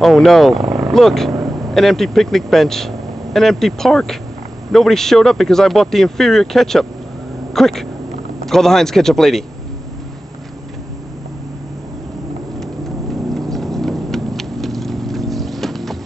Oh no. Look! An empty picnic bench. An empty park. Nobody showed up because I bought the inferior ketchup. Quick! Call the Heinz ketchup lady.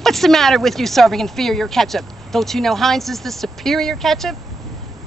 What's the matter with you serving inferior ketchup? Don't you know Heinz is the superior ketchup?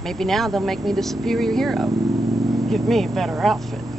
Maybe now they'll make me the superior hero. Give me a better outfit.